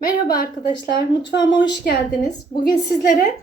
Merhaba arkadaşlar, mutfağıma hoş geldiniz. Bugün sizlere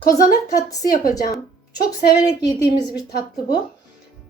kozalak tatlısı yapacağım. Çok severek yediğimiz bir tatlı bu.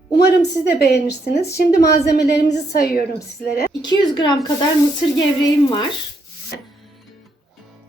Umarım siz de beğenirsiniz. Şimdi malzemelerimizi sayıyorum sizlere. 200 gram kadar mısır gevreğim var.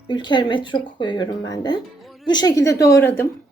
Ülker metro koyuyorum ben de. Bu şekilde doğradım.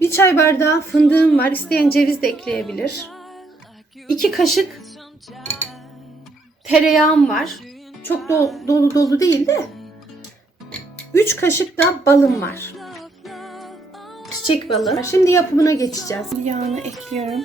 Bir çay bardağı fındığım var. İsteyen ceviz de ekleyebilir. 2 kaşık tereyağım var. Çok dolu dolu, dolu değil de 3 kaşık da balım var. Çiçek balı. Şimdi yapımına geçeceğiz. Yağını ekliyorum.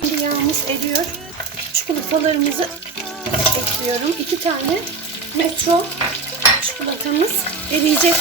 Şimdi yağımız eriyor. Çikolatalarımızı ekliyorum. 2 tane metro çikolatamız eriyecek.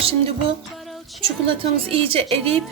Şimdi bu çikolatamız iyice eriyip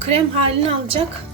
krem halini alacak.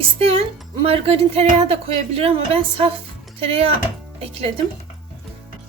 İsteyen margarin tereyağı da koyabilir ama ben saf tereyağı ekledim.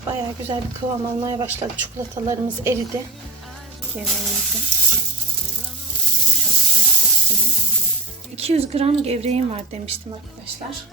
Bayağı güzel bir kıvam almaya başladı. Çikolatalarımız eridi. Gevreğimizi. 200 gram gevreğim var demiştim arkadaşlar.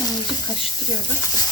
İyice karıştırıyoruz.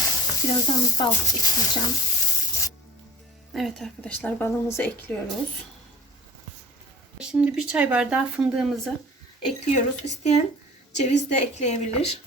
Birazdan bal ekleyeceğim. Evet arkadaşlar balımızı ekliyoruz. Şimdi bir çay bardağı fındığımızı ekliyoruz. İsteyen ceviz de ekleyebilir.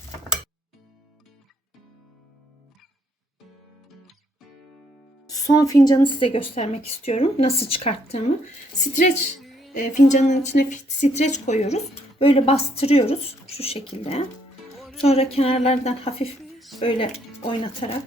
Son fincanı size göstermek istiyorum. Nasıl çıkarttığımı. Streç e, fincanın içine streç koyuyoruz. Böyle bastırıyoruz şu şekilde. Sonra kenarlardan hafif böyle oynatarak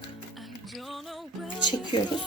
çekiyoruz.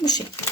Bu şekilde.